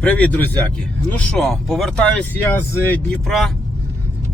Привіт, друзяки. Ну що, повертаюсь я з Дніпра.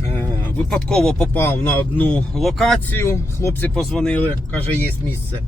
Е, Випадково попав на одну локацію. Хлопці позвонили, каже, є місце.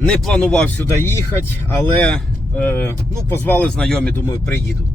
Не планував сюди їхати, але е, ну, позвали знайомі, думаю, приїду.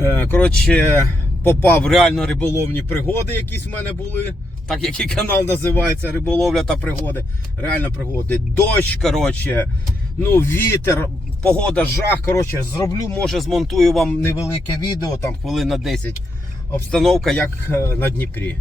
Е, Коротше, попав реально риболовні пригоди, якісь в мене були. Так як і канал називається Риболовля та пригоди. Реально пригоди. Дощ, коротше, ну, вітер, погода жах. Коротше, зроблю, може, змонтую вам невелике відео, там хвилин на 10. Обстановка як е, на Дніпрі.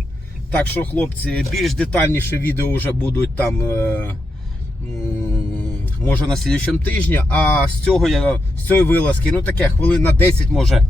Так що, хлопці, більш детальніше відео вже будуть там. е, Може на слідчому тижні, а з цього я з цієї вилазки, ну таке хвилин на 10, може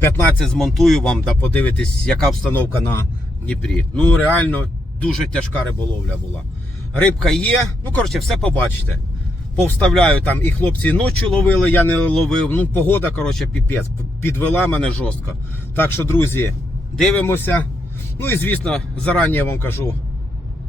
15 змонтую вам, да подивитись, яка обстановка на Дніпрі. Ну реально дуже тяжка риболовля була. Рибка є, ну коротше, все побачите. Повставляю там і хлопці ночі ловили, я не ловив. Ну, погода, коротше, піпець, підвела мене жорстко. Так що, друзі, дивимося. Ну і звісно, зарані я вам кажу,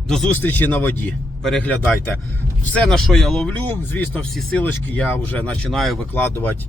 до зустрічі на воді. Переглядайте. Все, на що я ловлю, звісно, всі силочки я вже починаю викладувати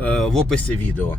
е, в описі відео.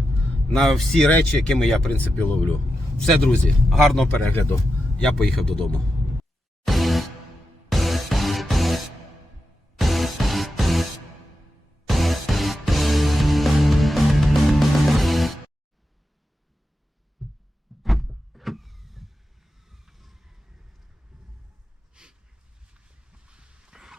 На всі речі, якими я, в принципі, ловлю. Все, друзі, гарного перегляду. Я поїхав додому.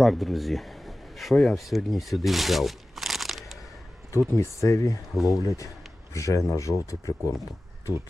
Так, друзі, що я сьогодні сюди взяв? Тут місцеві ловлять вже на жовту прикормку. Тут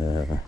е,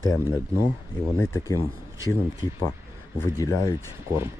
темне дно і вони таким чином типа, виділяють корм.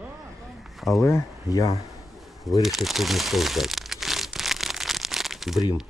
Але я вирішив сьогодні що взяти. Брім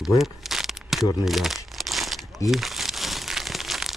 Блек, чорний ляж і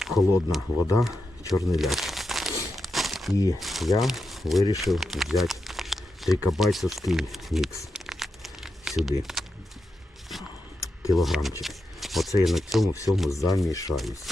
холодна вода, чорний ляж. І я вирішив взяти трикабайсовський мікс сюди. Кілограмчик. Оце я на цьому всьому замішаюсь.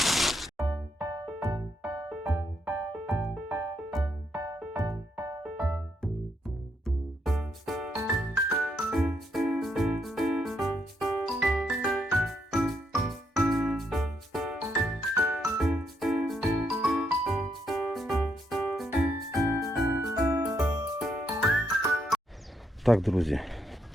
Так, друзі,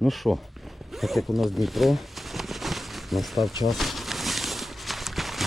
ну що, так як у нас Дніпро, настав час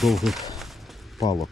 довгих палок.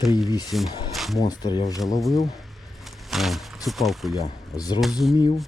3,8 монстр я вже ловив. Е, Цю палку я зрозумів.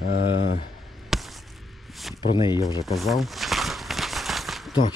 Е, Про неї я вже казав. Так,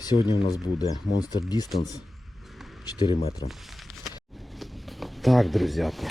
сьогодні у нас буде Monster Distance 4 метри. Так, друзяки.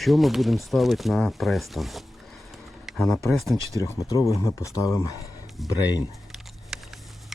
Що ми будемо ставити на Престон? А на Престон 4-метровий ми поставимо Brain.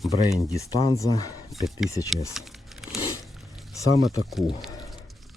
Brain Distanza 5000S. Саме таку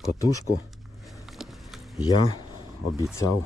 катушку я обіцяв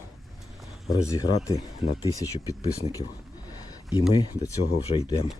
розіграти на тисячу підписників. І ми до цього вже йдемо.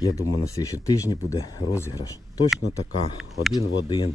Я думаю, на слідчі тижні буде розіграш. Точно така, один в один,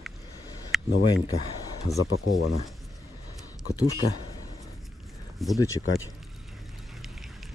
новенька, запакована катушка буде чекати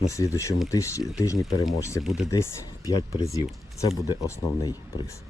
на слідчому тижні переможця. Буде десь 5 призів. Це буде основний приз.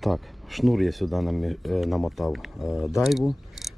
Так, шнур я сюди е, намотав е, дайву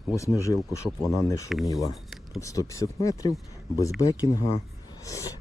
восьмижилку, щоб вона не шуміла. Тут 150 метрів, без бекінга.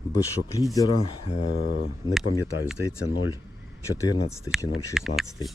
без шок-лідера. Е, не пам'ятаю, здається, 0,14 чи 0,16.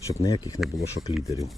Щоб ніяких не було шок-лідерів.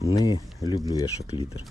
Не люблю я шок-лідер.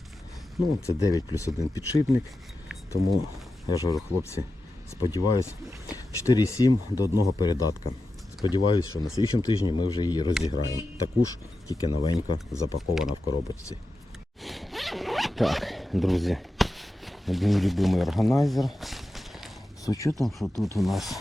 Ну, це 9 плюс 1 підшипник. Тому я ж говорю, хлопці, сподіваюсь, 4,7 до одного передатка. Сподіваюсь, що на слідчому тижні ми вже її розіграємо. Таку ж, тільки новенька, запакована в коробочці. Так, друзі, один любимий органайзер. З учетом, що тут у нас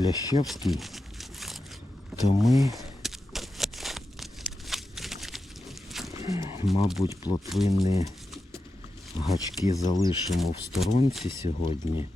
Лящевський, то ми, мабуть, плотвинні гачки залишимо в сторонці сьогодні.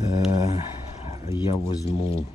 Е, я візьму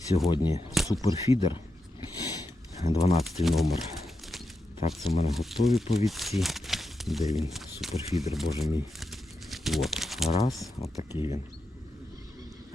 сьогодні суперфідер 12 номер. Так, це в мене готові повідці. Де він? Суперфідер, боже мій. От. Раз, отакий він.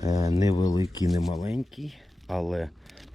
Е, невеликий, не маленький, але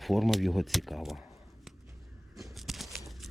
форма в його цікава.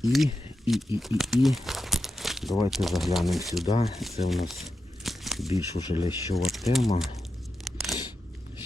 І, і, і, і, і. Давайте заглянемо сюди. Це у нас більш уже лящова тема.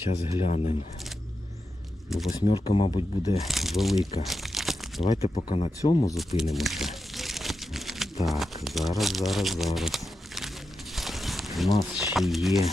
Зараз глянемо. Ну, восьмерка, мабуть, буде велика. Давайте поки на цьому зупинимося. Так, зараз, зараз, зараз. У нас ще є.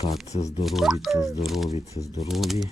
Так, це здорові, це здорові, це здорові,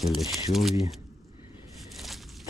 це лящові.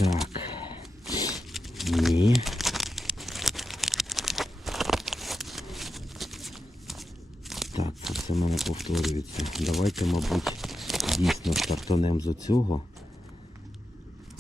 Так. Ні. Так, це все в мене повторюється. Давайте, мабуть, дійсно стартанемо з цього,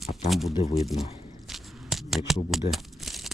а там буде видно. Якщо буде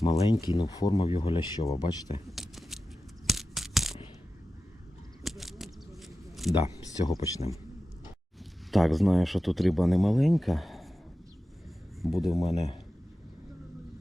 маленький, ну форма в його лящова, бачите? Да, з цього почнемо. Так, знаю, що тут риба не маленька. Буде в мене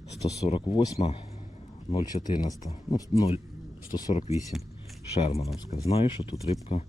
148, 0,14, ну 0, 148 Шермановська. Знаю, що тут рибка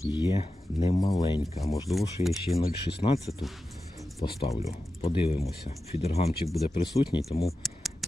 є немаленька. Можливо, що я ще 0,16 поставлю. Подивимося. Фідергамчик буде присутній, тому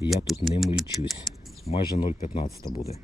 я тут не мильчусь. Майже 0,15 буде.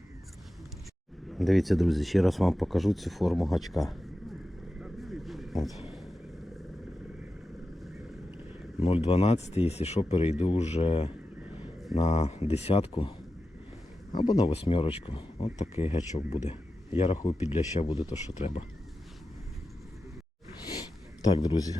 Дивіться, друзі, ще раз вам покажу цю форму гачка. От. 0,12, якщо що, перейду вже на десятку або на восьмерочку. От такий гачок буде. Я рахую, під ляща буде то, що треба. Так, друзі.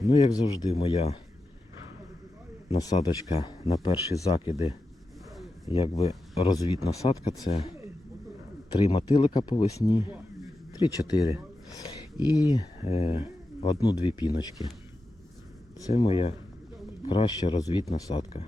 Ну, як завжди, моя насадочка на перші закиди, якби розвід насадка, це три мотилика по весні, 3-4 і е, одну-дві піночки. Це моя краща розвід насадка.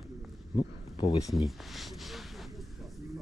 Ну, по весні.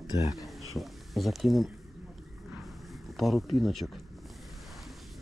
Так, що, закинемо пару піночок.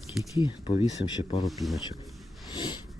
Кіки, повісимо ще пару піночок.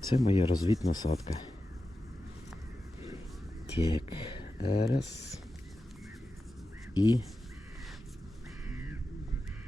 Це моя розвід насадка. Так, раз. І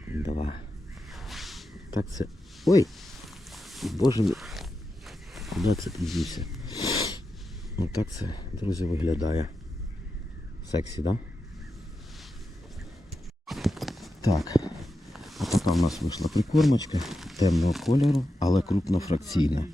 два. Так це. Ой! Боже мій. Куди це підівся? Отак це, друзі, виглядає. Сексі, да? Так. Отака в нас вийшла прикормочка темного кольору, але крупнофракційна.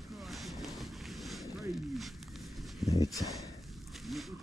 Дивіться.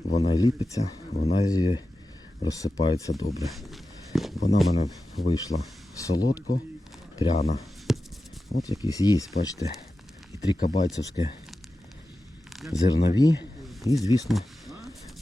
Вона ліпиться, вона і розсипається добре. Вона в мене вийшла солодко, пряна. От якийсь є, бачите, і трикабайцевське зернові. І, звісно,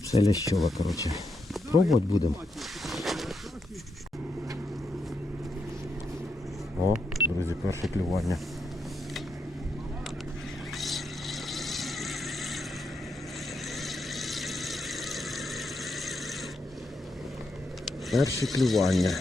все коротше. Пробувати будемо. О, друзі, перше клювання. Перше клювання.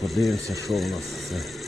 Подивимося, що у нас це.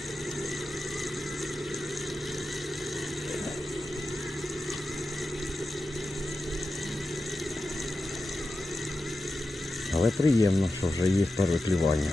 Але приємно, що вже є перше клювання.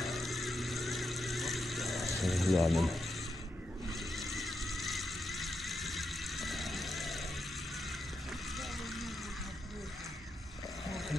Глянемо.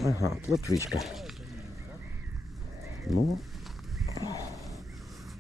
Ага, плотвичка. Ну,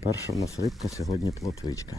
Перша в нас рибка сьогодні плотвичка.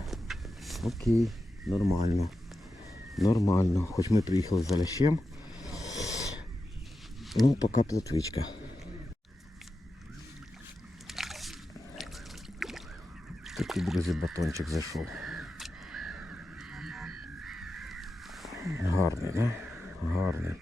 Окей, нормально. Нормально. Хоч ми приїхали за лящем. Ну, поки плотвичка. Такий, друзі, батончик зайшов. Гарний, да? Гарний.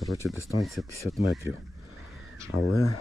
Коротше, дистанція 50 метрів. Але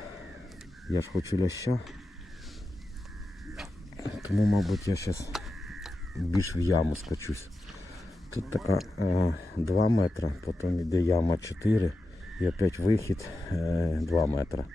я ж хочу ляща. Тому, мабуть, я зараз більш в яму скачусь. Тут така е, 2 метри, потім йде яма 4 і опять вихід е, 2 метри.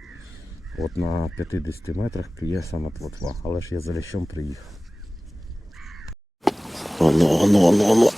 От на 50 метрах клює саме плотва, але ж я за лящом приїхав. Оно, оно, оно, оно.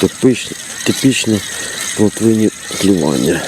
Типичне, типічне плотвині клювання.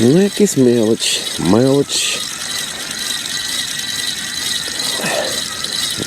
Ну, якийсь мелоч, мелоч.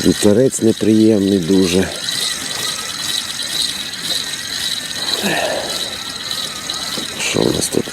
Вітерець неприємний дуже. Що у нас тут?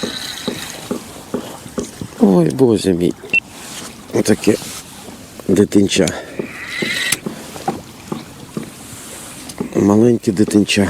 Ой, боже мій. Отаке дитинча. Маленьке дитинча.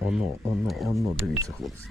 Оно, оно, оно, дивіться, хлопці.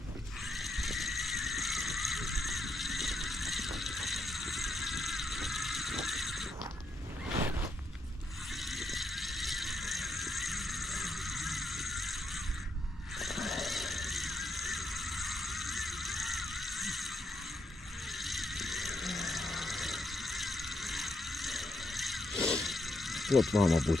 Плотва, мабуть.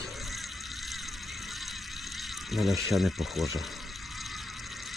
На ляща не похожа.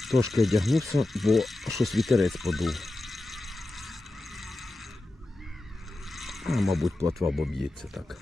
Трошки одягнувся, бо щось вітерець подув. А, мабуть, плотва бо б'ється так.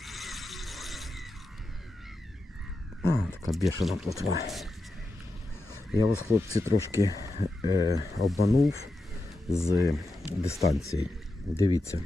А, така бешена плотва. Я вас, хлопці, трошки е, обманув з дистанції. Дивіться.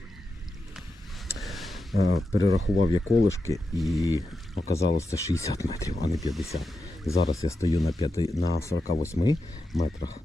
Перерахував я колишки і оказалося 60 метрів, а не 50. Зараз я стою на, 5, на 48 метрах,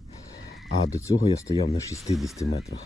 а до цього я стояв на 60 метрах.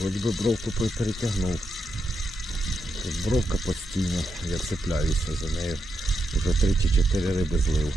Вроді би бровку перетягнув. Бровка постійно, я цепляюся за нею. Вже 3 чи 4 риби злив.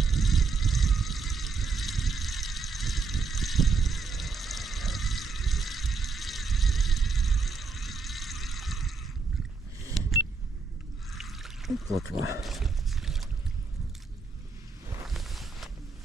Плотва.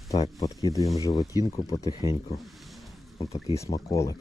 Так, подкидуємо животинку потихеньку. Ось такий смаколик.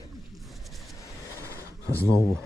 Знову,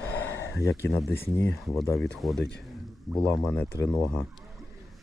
як і на Десні, вода відходить. Була в мене тринога,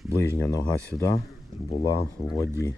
ближня нога сюди, була в воді.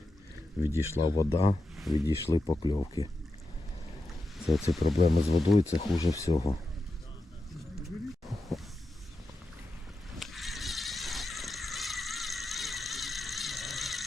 Відійшла вода, відійшли покльовки. Це ці проблеми з водою, це хуже всього.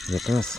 Якраз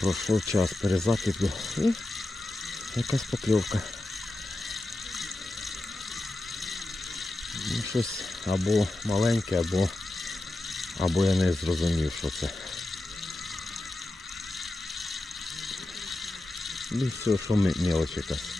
пройшов час перезакиду і якась покльовка. Ну, щось або маленьке, або, або я не зрозумів, що це. І все, що мелочь якась.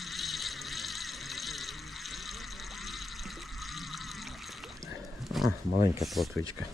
А, маленька плотвичка.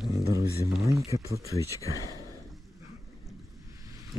Друзі, маленька плотвичка.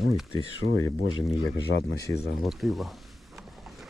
Ой ти що, я боже мій, як жадно ще й заглотила.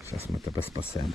Зараз ми тебе спасемо.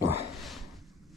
О,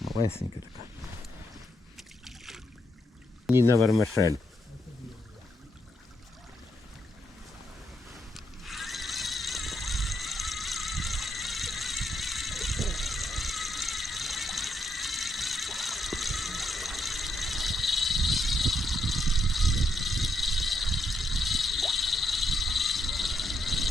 малесенька така. Ні, на вермишель.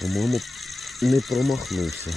По-моєму, не промахнувся.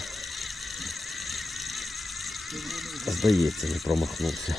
Здається, не промахнувся.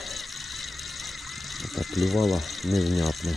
Так клювала невнятно.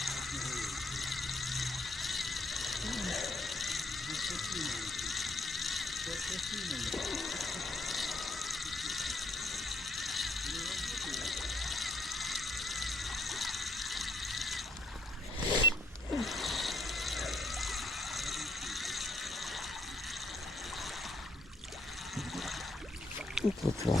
Ну, плотва.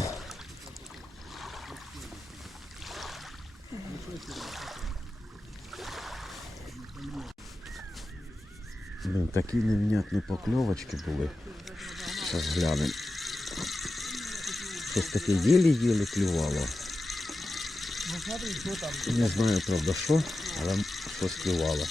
Блин, такі невнятні покльовочки були. Зараз глянемо. Щось таке єлі-єлі клювало. Не знаю, правда, що, але щось клювало.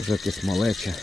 Вже якесь малече.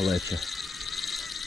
А, малече.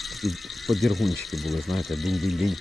Такі подіргунчики були, знаєте, дунь-дунь-дунь.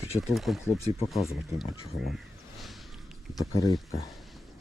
Хоча толком хлопці показувати нема чого вам. Така рибка.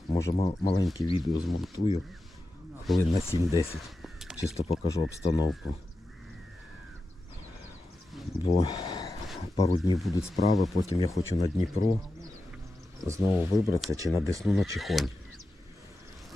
Може маленьке відео змонтую. Хвилин на 7-10. Чисто покажу обстановку. Бо пару днів будуть справи, потім я хочу на Дніпро знову вибратися чи на Десну на Чихонь.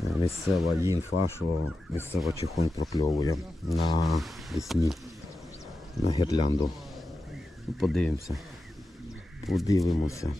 Е, Місцева є інфа, що місцева Чихонь прокльовує на Десні, на гірлянду. Ну, Подивимося. Подивимося.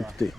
Ух ти.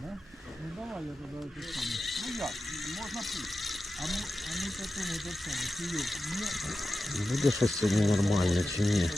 Буде щось сьогодні нормальне чи ні?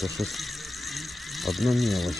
Це щось одна мелочь.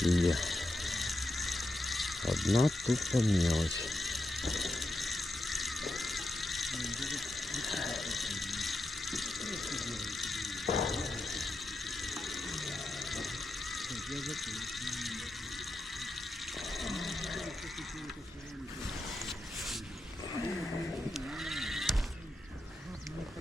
Є. Одна тупа мелочь.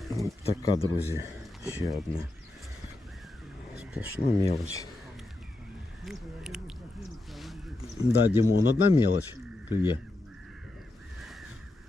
От така, друзі, ще одна. Сплошна мелочь. Да, Димон, одна мелочь клює.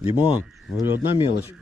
Димон, говорю, одна мелочь.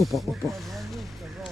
Опа, опа.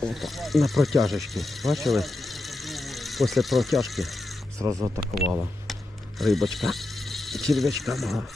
Опа. На протяжечки. Бачили? Після протяжки сразу атакувала рибочка. Червячка мала.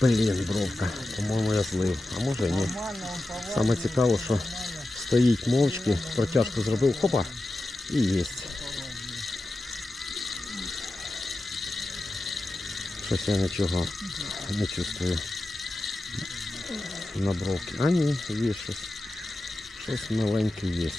Блін, бровка. По-моєму, я злив. А може ні. Саме цікаво, що стоїть мовчки, протяжку зробив. Хопа. І єсть. Щось я нічого не чувствую. На бровки. А ні, є щось. Щось маленьке є.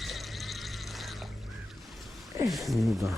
Ну да.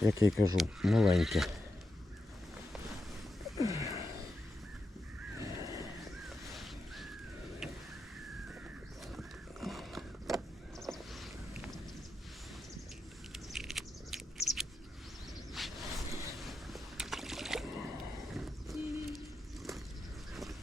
Як я й кажу, маленьке.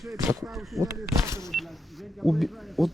Так, от, убі, от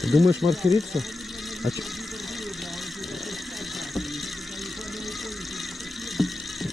Ты думаешь маркериться? А чё?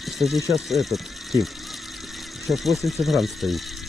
Кстати, сейчас этот, Тим, сейчас 80 грамм стоит.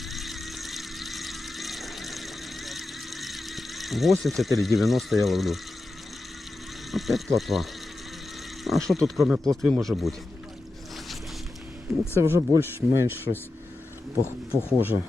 80 или 90 я ловлю. Опять плотва. А що тут кроме плотви може бути? Ну, це вже більш-менш щось похоже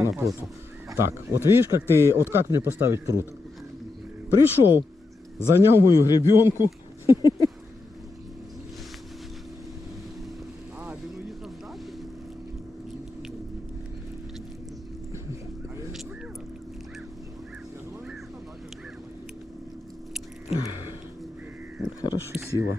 на плотву. Так, от видишь, как ты, вот как мне поставить пруд? Пришел, занял мою гребенку Хорошо сіла.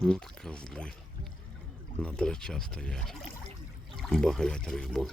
Вот козли на драча стоять. Багрять рибу.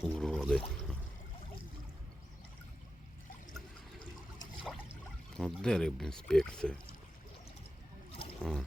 Уроди. От де рибінспекція? А,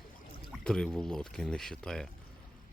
Три володки не вважає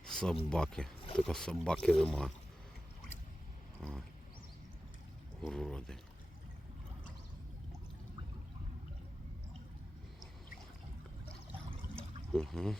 собаки. Тільки собаки нема. Уроди. Угу.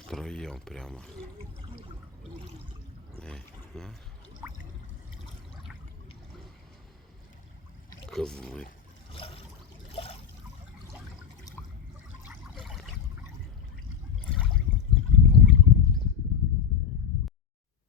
Втроем прямо. Козлы.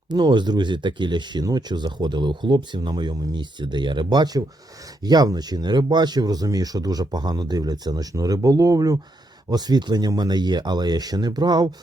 Ну ось, друзі, такі лящі ночі заходили у хлопців на моєму місці, де я рибачив. Я вночі не рибачив, розумію, що дуже погано дивляться ночну риболовлю. Освітлення в мене є, але я ще не брав.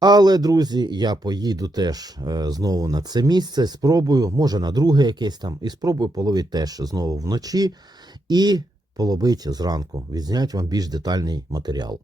Але, друзі, я поїду теж е, знову на це місце, спробую, може на друге якесь там, і спробую половити теж знову вночі і половити зранку. Відзнять вам більш детальний матеріал.